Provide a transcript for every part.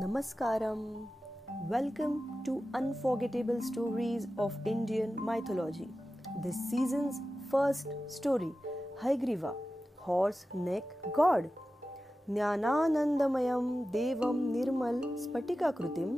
Namaskaram. Welcome to Unforgettable Stories of Indian Mythology. This season's first story Haigriva, Horse Neck God. ज्ञानानन्दमयं देवं निर्मल स्फटिकाकृतिम्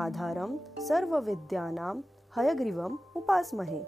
आधारं सर्वविद्यानां हयग्रीवम् उपासमहे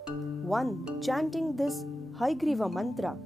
One chanting this Haigriva mantra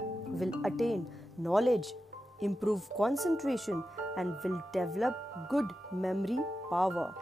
will attain knowledge, improve concentration, and will develop good memory power.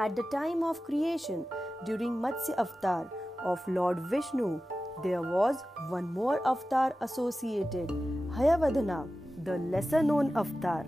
At the time of creation, during Matsya Avatar of Lord Vishnu, there was one more avatar associated, Hayavadana, the lesser known avatar.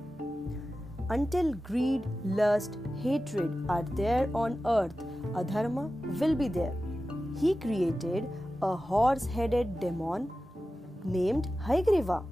Until greed, lust, hatred are there on earth, Adharma will be there. He created a horse headed demon named Hayagreeva.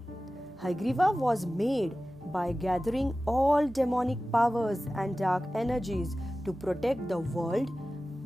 Hayagreeva was made by gathering all demonic powers and dark energies to protect the world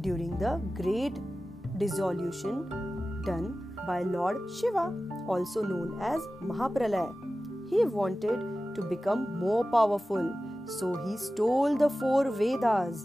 during the great dissolution done by Lord Shiva, also known as Mahapralaya. He wanted to become more powerful, so he stole the four Vedas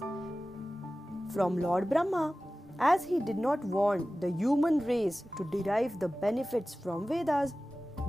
from Lord Brahma. As he did not want the human race to derive the benefits from Vedas,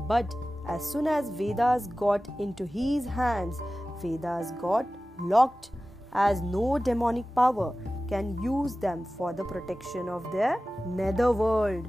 but as soon as Vedas got into his hands, Vedas got locked as no demonic power can use them for the protection of their netherworld.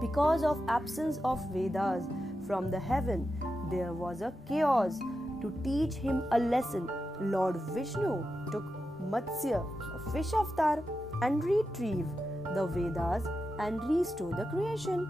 Because of absence of Vedas from the heaven, there was a chaos. To teach him a lesson, Lord Vishnu took Matsya, a fish avatar, and retrieved the Vedas and restored the creation.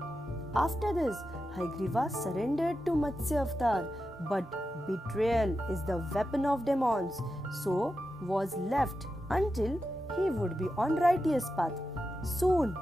After this, Hayagreeva surrendered to Matsya Avatar, but betrayal is the weapon of demons, so was left until he would be on righteous path. Soon,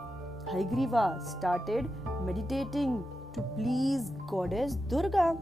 Hayagreeva started meditating to please goddess Durga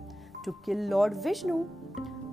to kill Lord Vishnu.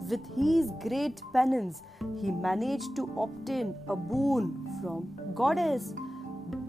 With his great penance, he managed to obtain a boon from goddess,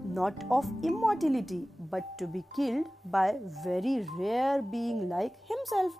not of immortality but to be killed by very rare being like himself.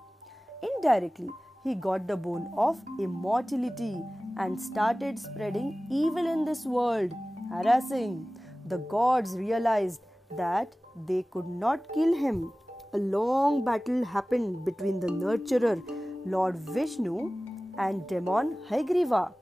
Indirectly, he got the boon of immortality and started spreading evil in this world, harassing. The gods realized that they could not kill him. A long battle happened between the nurturer, Lord Vishnu, and demon Hayagreeva.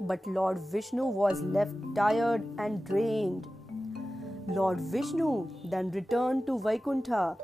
But Lord Vishnu was left tired and drained. Lord Vishnu then returned to Vaikuntha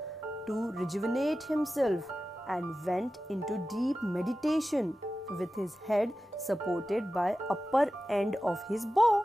to rejuvenate himself and went into deep meditation with his head supported by upper end of his bow.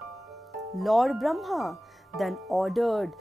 Lord Brahma then ordered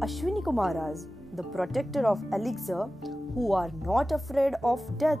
Ashwini Kumaras, the protector of elixir, who are not afraid of death,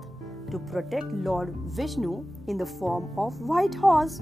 to protect Lord Vishnu in the form of white horse.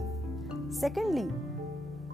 Secondly,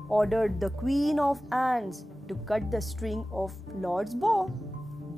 ordered the queen of ants to cut the string of Lord's bow.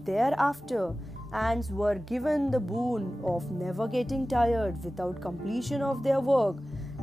Thereafter, ants were given the boon of never getting tired without completion of their work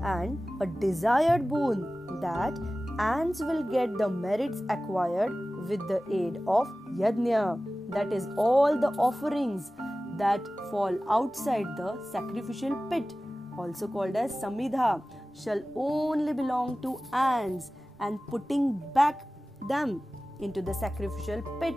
and a desired boon that ants will get the merits acquired with the aid of yajna that is all the offerings that fall outside the sacrificial pit also called as samidha shall only belong to ants and putting back them into the sacrificial pit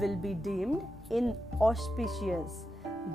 will be deemed inauspicious.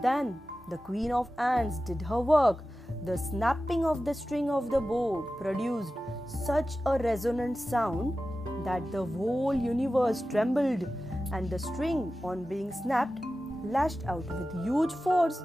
Then the queen of ants did her work. The snapping of the string of the bow produced such a resonant sound that the whole universe trembled, and the string, on being snapped, lashed out with huge force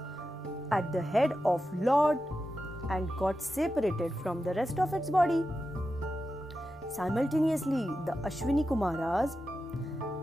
at the head of Lord and got separated from the rest of its body. Simultaneously, the Ashwini Kumaras,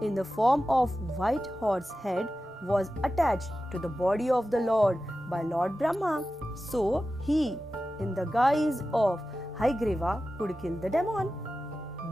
in the form of white horse head, was attached to the body of the Lord by Lord Brahma. So he, in the guise of Hayagreeva, could kill the demon.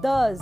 Thus,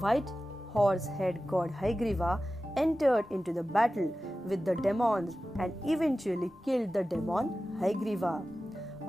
white horse head god Hayagreeva entered into the battle with the demons and eventually killed the demon Hayagreeva.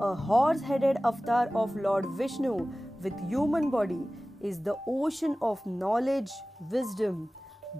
A horse headed avatar of Lord Vishnu with human body is the ocean of knowledge, wisdom,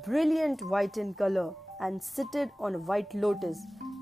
brilliant white in color, and seated on a white lotus.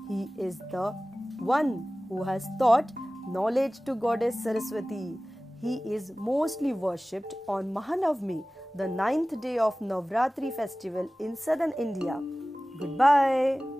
He is the one who has taught knowledge to Goddess Saraswati. He is mostly worshipped on Mahanavami, the ninth day of Navratri festival in southern India. Goodbye.